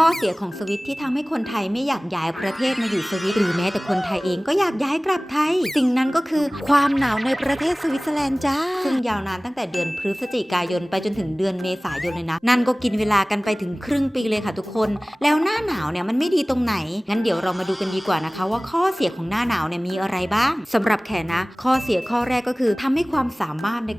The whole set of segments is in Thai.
ข้อเสียของสวิตที่ทำให้คนไทยไม่อยากย้ายประเทศมาอยู่สวิตหรือแม้แต่คนไทยเองก็อยากย้ายกลับไทย สิ่งนั้นก็คือความหนาวในประเทศสวิตเซอร์แลนด์จ้า ซึ่งยาวนานตั้งแต่เดือนพฤศจิกายนไปจนถึงเดือนเมษายนเลยนะ นั่นก็กินเวลากันไปถึงครึ่งปีเลยค่ะทุกคน แล้วหน้าหนาวเนี่ยมันไม่ดีตรงไหน งั้นเดี๋ยวเรามาดูกันดีกว่านะคะ ว่าข้อเสียของหน้าหนาวเนี่ยมีอะไรบ้างสำหรับแขนะ ข้อเสียข้อแรกก็คือทำให้ความสามารถใน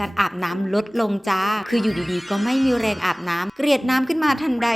การอาบน้ำลดลงจ้า คืออยู่ดีๆ ก็ไม่มีแรงอาบน้ำเกลียดน้ำขึ้นมาทันใด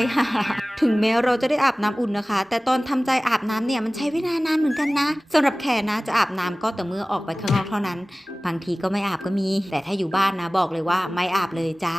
ถึงแม้เราจะได้อาบน้ำอุ่นนะคะ แต่ตอนทำใจอาบน้ำเนี่ยมันใช้เวลานานเหมือนกันนะสำหรับแขนะจะอาบน้ำก็แต่เมื่อออกไปข้างนอกเท่านั้น บางทีก็ไม่อาบก็มี แต่ถ้าอยู่บ้านนะบอกเลยว่าไม่อาบเลยจ้า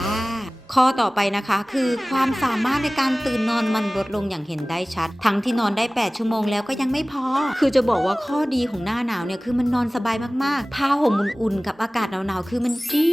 ข้อต่อไปนะคะ คือความสามารถในการตื่นนอนมันลดลงอย่างเห็นได้ชัด ทั้งที่นอนได้ 8 ชั่วโมงแล้วก็ยังไม่พอ คือจะบอกว่าข้อดีของหน้าหนาวเนี่ยคือมันนอนสบายมากๆผ้าห่มอุ่นๆกับอากาศหนาวๆคือมันดี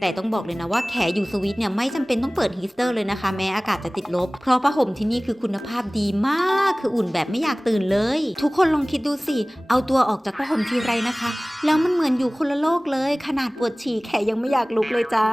แต่ต้องบอกเลยนะว่าแขอยู่สวิตเนี่ยไม่จำเป็นต้องเปิดฮีสเตอร์เลยนะคะ แม้อากาศจะติดลบ เพราะผ้าห่มที่นี่คือคุณภาพดีมาก คืออุ่นแบบไม่อยากตื่นเลย ทุกคนลองคิดดูสิ เอาตัวออกจากผ้าห่มทีไรนะคะ แล้วมันเหมือนอยู่คนละโลกเลย ขนาดปวดฉี่แขยังไม่อยากลุกเลยจ้า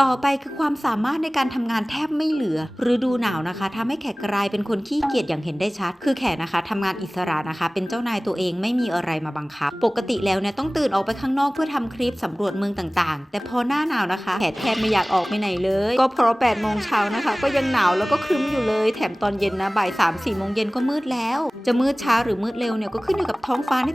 ต่อไปคือความสามารถในการทำงานแทบไม่เหลือฤดูหนาวนะคะทำให้แขกกลายเป็นคนขี้เกียจอย่างเห็นได้ชัด คือแขนะคะทำงานอิสระนะคะ เป็นเจ้านายตัวเองไม่มีอะไรมาบังคับ ปกติแล้วเนี่ยต้องตื่นออกไปข้างนอกเพื่อทำคลิปสำรวจเมืองต่าง ๆ แต่พอหน้าหนาวนะคะแขกแทบไม่อยากออกไปไหนเลย ก็เพราะ8โมงเช้านะคะ ก็ยังหนาวแล้วก็ครึ้มอยู่เลย แถมตอนเย็นนะบ่าย3 4โมงเย็นก็มืดแล้ว จะมืดช้าหรือมืดเร็วเนี่ยก็ขึ้นอยู่กับท้องฟ้าใน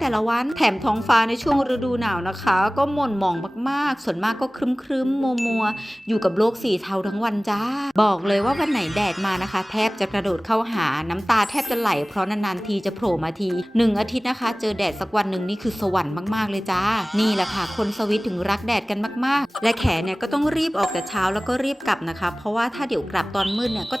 แต่ละวัน แถมท้องฟ้าในช่วงฤดูหนาวนะคะ ก็หม่นหมองมากๆ ส่วนมากก็ครึ้มครึ้มมัวมัวๆอยู่กับโลกสีเทาทั้งวันจ้า บอกเลยว่าวันไหนแดดมานะคะ แทบจะกระโดดเข้าหาน้ำตาแทบจะไหลเพราะนานๆทีจะโผล่มาทีหนึ่งอาทิตย์นะคะ เจอแดดสักวันหนึ่งนี่คือสวรรค์มากๆเลยจ้า นี่แหละค่ะ คนสวิตถึงรักแดดกันมากๆ และแขเนี่ยก็ต้องรีบออกแต่เช้าแล้วก็รีบกลับนะคะ เพราะว่าถ้าเดี๋ยวกลับตอนมืดเนี่ยก็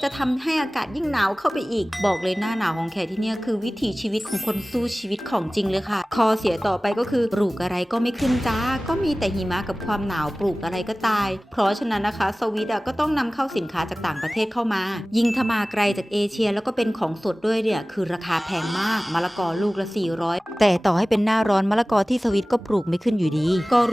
จะทำให้อากาศยิ่งหนาวเข้าไปอีก บอกเลยหน้าหนาวของแขที่เนี่ยคือวิถีชีวิตของคนสู้ชีวิตของจริงเลยค่ะคอเสียต่อไปก็คือปลูกอะไรก็ไม่ขึ้นจ้า ก็มีแต่หิมะกับความหนาวปลูกอะไรก็ตาย เพราะฉะนั้นนะคะ สวิตก็ต้องนำเข้าสินค้าจากต่างประเทศเข้ามา ยิ่งถ้ามาไกลจากเอเชียแล้วก็เป็นของสดด้วยเนี่ยคือราคาแพงมากมะละกอลูกละ 400 แต่ต่อให้เป็นหน้าร้อนมะละกอที่สวิตก็ปลูกไม่ขึ้นอยู่ดี ก็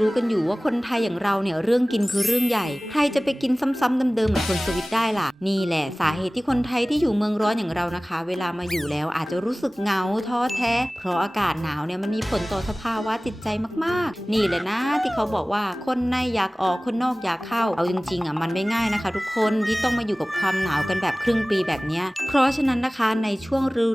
รู้ๆกันอยู่ว่าคนไทยอย่างเราเนี่ยเรื่องกินคือเรื่องใหญ่ ใครจะไปกินซ้ำๆเดิมๆเหมือนคนสวิตได้ล่ะ นี่แหละสาเหตุที่คนไทยที่อยู่เมืองร้อนอย่างเรานะคะ เวลามาอยู่แล้วอาจจะรู้สึกเหงาท้อแท้ เพราะอากาศหนาวเนี่ยมันมีผลต่อสภาวะจิตใจมากๆ นี่แหละนะที่เขาบอกว่าคนในอยากออกคนนอกอยากเข้า เอาจริงๆอะมันไม่ง่ายนะคะ ทุกคนที่ต้องมาอยู่กับความหนาวกันแบบครึ่งปีแบบนี้เพราะฉะนั้นนะคะในช่วงฤดู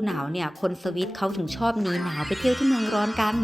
หนาวเนี่ยคนสวิตเขาถึงชอบหนีหนาวไปเที่ยวที่เมืองร้อนกัน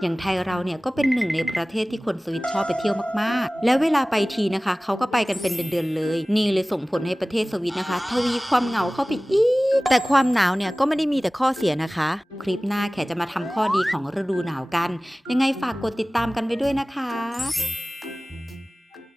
อย่างไทยเราเนี่ยก็เป็นหนึ่งในประเทศที่คนสวิตชอบไปเที่ยวมากๆ แล้วเวลาไปทีนะคะเขาก็ไปกันเป็นเดือนๆเลย นี่เลยส่งผลให้ประเทศสวิตนะคะ ทวีความเหงาเข้าไปอีก แต่ความหนาวเนี่ยก็ไม่ได้มีแต่ข้อเสียนะคะ คลิปหน้าแขจะมาทำข้อดีของฤดูหนาวกัน ยังไงฝากกดติดตามกันไปด้วยนะคะ